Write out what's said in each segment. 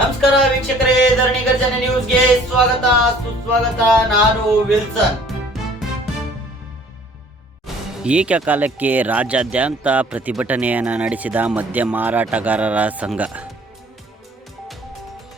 ನಮಸ್ಕಾರ ವೀಕ್ಷಕರೇ, ಧರಣಿ ಗರ್ಜನೆ ನ್ಯೂಸ್ಗೆ ಸ್ವಾಗತ, ಸುಸ್ವಾಗತ, ನಾನು ವಿಲ್ಸನ್. ಏಕಕಾಲಕ್ಕೆ ರಾಜ್ಯಾದ್ಯಂತ ಪ್ರತಿಭಟನೆಯನ್ನು ನಡೆಸಿದ ಮದ್ಯ ಮಾರಾಟಗಾರರ ಸಂಘ.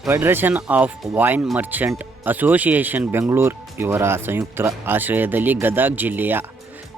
Federation of wine merchant association Bengaluru ಇವರ ಸಂಯುಕ್ತ ಆಶ್ರಯದಲ್ಲಿ ಗದಗ ಜಿಲ್ಲೆಯ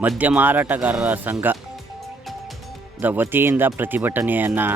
ಮದ್ಯ ಮಾರಾಟಗಾರರ ಸಂಘದ ವತಿಯಿಂದ ಪ್ರತಿಭಟನೆಯನ್ನು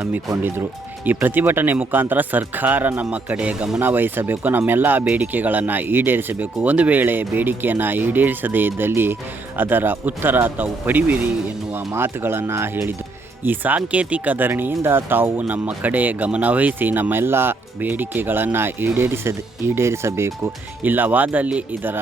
ಹಮ್ಮಿಕೊಂಡಿದ್ದರು ಈ ಪ್ರತಿಭಟನೆ ಮುಖಾಂತರ ಸರ್ಕಾರ ನಮ್ಮ ಕಡೆ ಗಮನ ವಹಿಸಬೇಕು, ನಮ್ಮೆಲ್ಲ ಬೇಡಿಕೆಗಳನ್ನು ಈಡೇರಿಸಬೇಕು. ಒಂದು ವೇಳೆ ಬೇಡಿಕೆಯನ್ನು ಈಡೇರಿಸದೇ ಇದ್ದಲ್ಲಿ ಅದರ ಉತ್ತರ ತಾವು ಪಡಿವಿರಿ ಎನ್ನುವ ಮಾತುಗಳನ್ನು ಹೇಳಿದರು. ಈ ಸಾಂಕೇತಿಕ ಧರಣಿಯಿಂದ ತಾವು ನಮ್ಮ ಕಡೆ ಗಮನವಹಿಸಿ ನಮ್ಮೆಲ್ಲ ಬೇಡಿಕೆಗಳನ್ನು ಈಡೇರಿಸದ, ಈಡೇರಿಸಬೇಕು. ಇಲ್ಲವಾದಲ್ಲಿ ಇದರ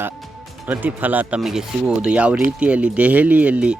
ಪ್ರತಿಫಲ ತಮಗೆ ಸಿಗುವುದು. ಯಾವ ರೀತಿಯಲ್ಲಿ ದೆಹಲಿಯಲ್ಲಿ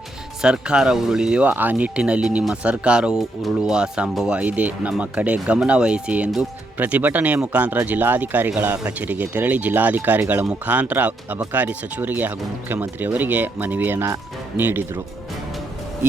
ಸರ್ಕಾರ ಉರುಳಿದೆಯೋ ಆ ನಿಟ್ಟಿನಲ್ಲಿ ನಿಮ್ಮ ಸರ್ಕಾರವು ಉರುಳುವ ಸಂಭವ ಇದೆ. ನಮ್ಮ ಕಡೆ ಗಮನವಹಿಸಿ ಎಂದು ಪ್ರತಿಭಟನೆಯ ಮುಖಾಂತರ ಜಿಲ್ಲಾಧಿಕಾರಿಗಳ ಕಚೇರಿಗೆ ತೆರಳಿ ಜಿಲ್ಲಾಧಿಕಾರಿಗಳ ಮುಖಾಂತರ ಅಬಕಾರಿ ಸಚಿವರಿಗೆ ಹಾಗೂ ಮುಖ್ಯಮಂತ್ರಿಯವರಿಗೆ ಮನವಿಯನ್ನು ನೀಡಿದರು.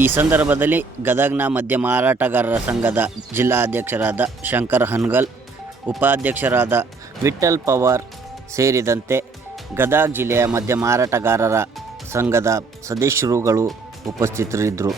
ಈ ಸಂದರ್ಭದಲ್ಲಿ ಗದಗ್ನ ಮದ್ಯ ಮಾರಾಟಗಾರರ ಸಂಘದ ಜಿಲ್ಲಾಧ್ಯಕ್ಷರಾದ ಶಂಕರ್ ಹನ್ಗಲ್, ಉಪಾಧ್ಯಕ್ಷರಾದ ವಿಠಲ್ ಪವಾರ್ ಸೇರಿದಂತೆ ಗದಗ ಜಿಲ್ಲೆಯ ಮಧ್ಯ ಮಾರಾಟಗಾರರ ಸಂಘದ ಸದಸ್ಯರುಗಳು ಉಪಸ್ಥಿತರಿದ್ದರು.